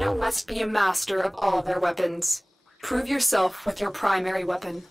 You must be a master of all their weapons. Prove yourself with your primary weapon.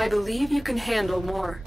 I believe you can handle more.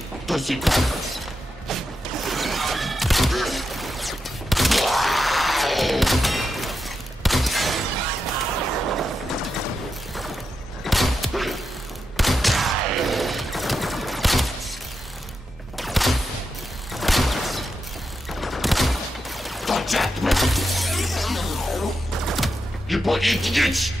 You put it against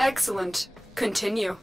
Excellent. Continue.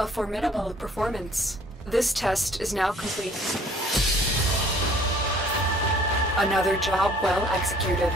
A formidable performance. This test is now complete. Another job well executed.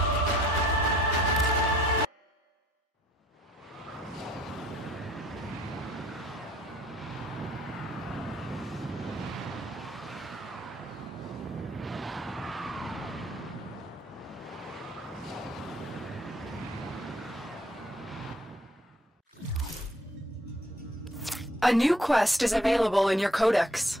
A new quest is available in your codex.